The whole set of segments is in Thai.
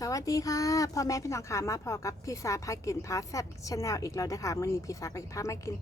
สวัสดีค่ะพ่อแม่พี่น้องค่ะมาพอกับพี่าพากินพาแซ่บชาแนลอีกแล้วเด้อค่ะมื้อนี้พี่าก็จะพามากิน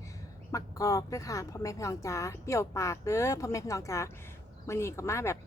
มักกอกด้อค่ะพ่อแม่พี่น้องจ๋าเปรี้ยวปากเด้อพ่อแม่พี่น้องจ๋ามื้อนี้ก็มาแบบ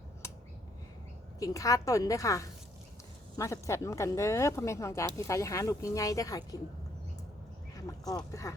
กินข้าวต้นด้อค่ะ มาแซ่บๆนำกันเด้อพ่อแม่พี่น้องจ๋าพี่าจะหาลูกใหญ่ๆด้อค่ะกินหามักกอกด้อค่ะ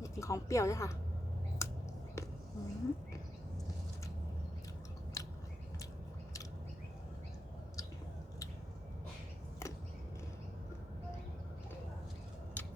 นี่กินของเปรี้ยวด้อค่ะ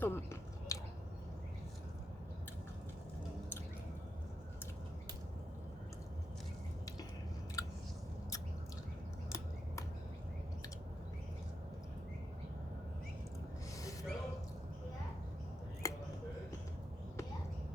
อืมสม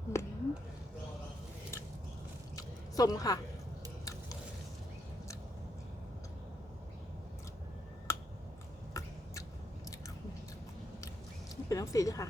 อืมสมค่ะ เป็นน้ำสีด้วยค่ะ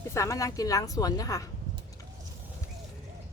พี่สามารถนั่งกินล้างสวนเนี่ยค่ะ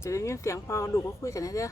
จะได้ยินเสียงพอดูก็คุยกันนะเด้อ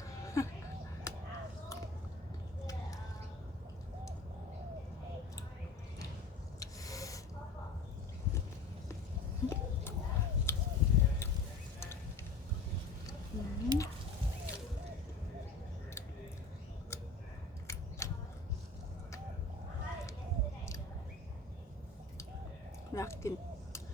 อยากกิน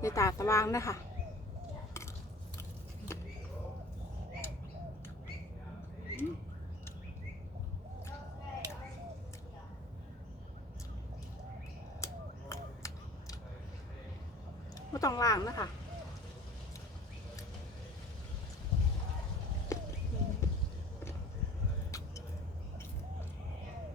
ในตาตะวางนะคะไม่ต้องล้างนะคะ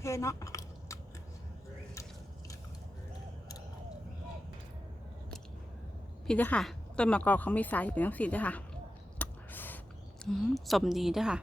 เคเนาะพี่เด้อค่ะ ต้นมะกอกเขามีสายเป็นทั้งสีเด้อค่ะสมดีเด้อค่ะ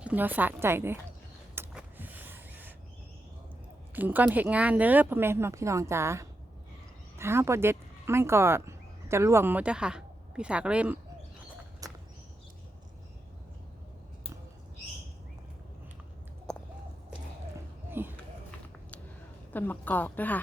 กินแล้วสะใจเลยกินก้อนเผ็ดงานเด้อพ่อแม่พี่น้องพี่น้องจ๋าถ้าพอเด็ดมันก็จะล่วงหมดเด้อค่ะ พี่สาก็เล่ม ต้นมะกอกด้อค่ะ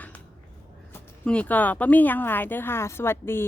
นี่ก็ป้ามีหยังหลายเด้อค่ะ สวัสดี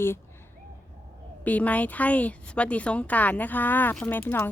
ปีใหม่ไทย สวัสดีสงการนะคะพ่อแม่พี่น้อง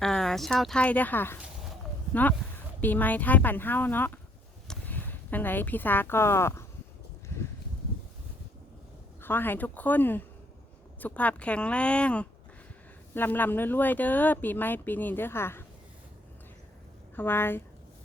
เอ่อชาวไทยด้อค่ะ เนาะปีใหม่ไทยปั่นเฮ้าเนาะดังไหนพี่ซาก็ ขอให้ทุกคน สุขภาพแข็งแรงลำลำรวยๆเด้อปีใหม่ปีนี้เด้อค่ะเพราะว่า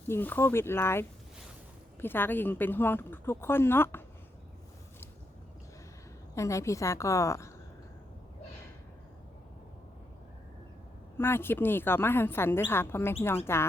ยิงโควิดหลาย พี่ซาก็ยิงเป็นห่วงทุกๆคนเนาะดังนั้นพี่ซาก็ มาคลิปนี้ก็มาทันสันด้วยค่ะพ่อแม่พี่น้องจ๋า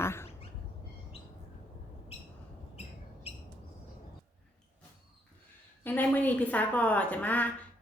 อย่างไรเมื่อนี้พี่ซาก็จะมา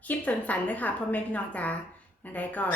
คลิปสันๆด้วยค่ะพ่อแม่พี่น้องจ๋าอย่างไรก็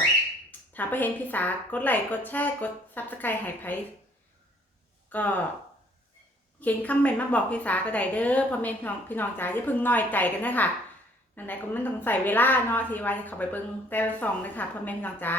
ถ้าไปเห็นพี่สากดไลค์กดแชร์กดซับสไครต์ให้ไผก็ เขียนคอมเมนต์มาบอกพี่สาก็ได้เด้อพ่อแม่พี่น้องพี่น้องจ๋าอย่าเพิ่งน้อยใจกันนะคะนั่นแหละก็มันต้องใส่เวลาเนาะที่ว่าจะเข้าไปเบิ่งแต่ละซองนะคะพ่อแม่พี่น้องจ๋า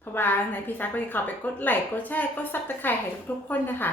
เพราะว่าในพี่สาก็จะเข้าไปกดไลค์กดแชร์กดซับสไครต์ให้ทุกๆคนนะคะ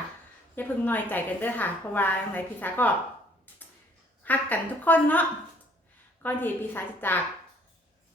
อย่าเพิ่งน้อยใจกันเด้อค่ะ เพราะว่าในพี่สาก็ฮักกันทุกคนเนาะก่อนที่พี่สาจะจาก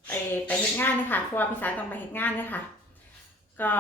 ไปไปเฮ็ดงานนะคะเพราะว่าพี่สาต้องไปเฮ็ดงานนะคะก็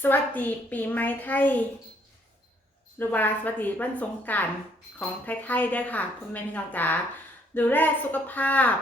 สวัสดีปีใหม่ไทย หรือว่าสวัสดีวันสงการของไทยๆด้ค่ะพ่อแม่พี่น้องจ๋าดูแลสุขภาพ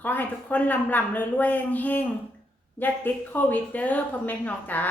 ขอให้ทุกคนลำลำเลยรวยๆแห้งๆอย่าติดโควิดเด้อพ่อแม่พี่น้องจ๋า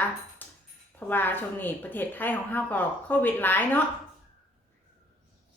เพราะว่าช่วงนี้ประเทศไทยของเฮาก็โควิดหลายเนาะ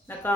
แล้วก็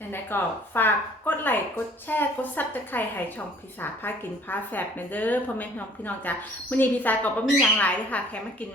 ยังไงก็ฝากกดไลค์กดแชร์กดซับตะไคร้ให้ช่องพิซาพากินพาแสบเด้อพ่อแม่พี่น้องพี่น้องจ๋ามื้อนี้พิซาก็บ่มีหยังหลายเลยค่ะแค่มากิน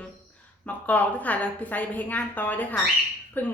มากอกด้วยค่ะ แล้วพี่สาวจะไปเฮ็ดงานต่อด้วยค่ะ เพิ่ง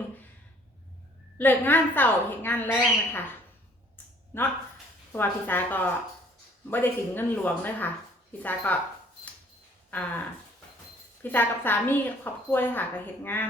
เลิกงานเสาร์เฮ็ดงานแรงนะคะเนาะเพราะว่าพี่สาวก็ไม่ได้ถึงเงินหลวงเลยค่ะพี่สาวก็ อ่าพี่สาวกับสามีครอบครัวเลยค่ะก็เฮ็ดงาน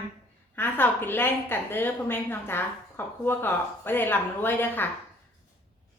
หาเสาร์กินแรงกันเด้อพ่อแม่พี่น้องจ๋าครอบครัวก็ไม่ได้ร่ำรวยด้อค่ะ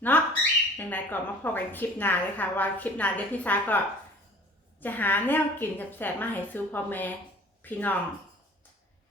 เนาะย่างไรก็มาพอกันคลิปหน้าเลยค่ะ ว่าคลิปหน้าเดี๋ยวพี่สาก็จะหาแนวกินแสบๆมาให้ซื้อพ่อแม่ พี่น้อง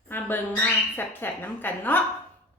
มาเบิงมาแสบๆน้ำกันเนาะ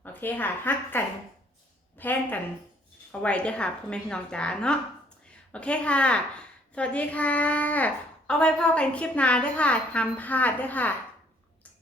โอเคค่ะฮักกันแพงกันเอาไว้เด้วยค่ะพ่อแม่พี่น้องจ๋าเนาะโอเคค่ะ สวัสดีค่ะ เอาไว้พอกันคลิปหน้าด้วยค่ะทำพลาดด้วยค่ะ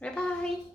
บ๊ายบาย